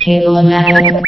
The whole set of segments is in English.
Calematic.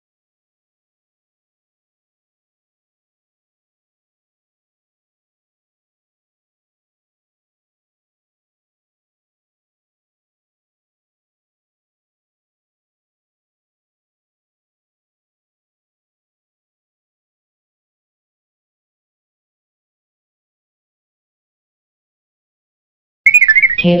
Qué.